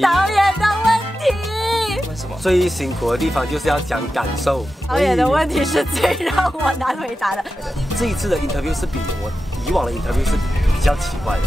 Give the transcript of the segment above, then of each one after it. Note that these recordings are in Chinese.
导演的问题。为什么？最辛苦的地方就是要讲感受。导演的问题是最让我难回答的。这一次的 interview 是比我以往的 interview 是比较奇怪的。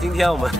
今天我们。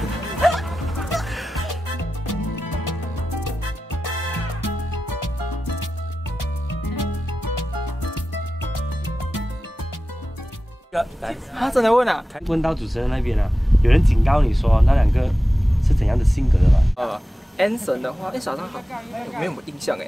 来，他真的问啊？问到主持人那边啊，有人警告你说那两个是怎样的性格的吧？呃，Anson 的话，哎，早上好，没有什么印象哎。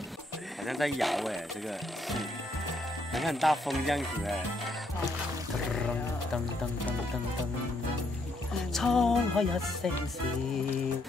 好像在摇哎，这个，好像很大风这样子哎。噔噔噔噔噔，沧海一声笑。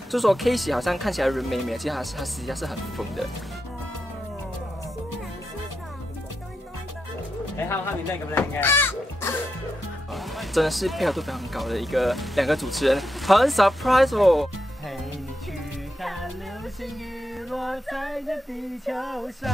就说 k a s e y 好像看起来人美美，其实他他实际上是很疯的。哎，好好，你那个不应该。真的是配合度非常高的一个两个主持人，很 surprise 哦。陪你去看流星雨落在这地球上。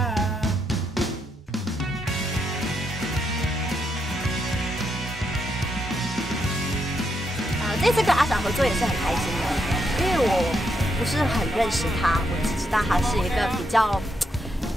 呃，这次跟阿翔合作也是很开心的，因为我不是很认识他，我只知道他是一个比较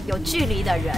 有距离的人。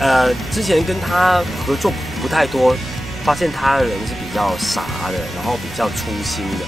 呃，之前跟他合作不太多，发现他的人是比较傻的，然后比较粗心的。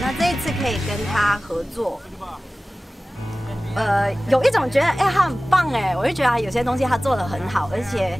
那这一次可以跟他合作，呃，有一种觉得哎，他很棒哎，我就觉得有些东西他做的很好，而且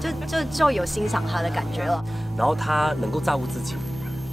就就就有欣赏他的感觉了。然后他能够照顾自己，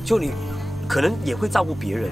就你可能也会照顾别人。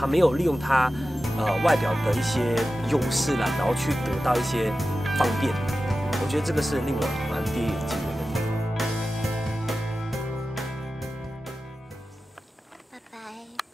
他没有利用他呃外表的一些优势了，然后去得到一些方便，我觉得这个是令我蛮第一眼睛的。拜拜，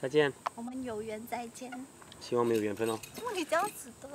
再见。我们有缘再见。希望没有缘分哦。怎么你这样子的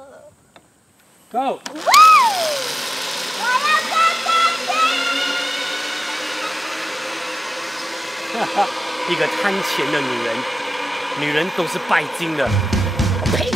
？Go。我要哈哈，一个贪钱的女人。女人都是拜金的，呸！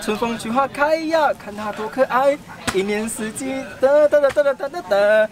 春风菊花开呀，看它多可爱，一年四季，哒哒哒哒哒哒哒。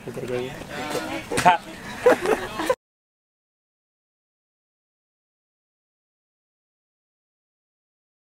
看。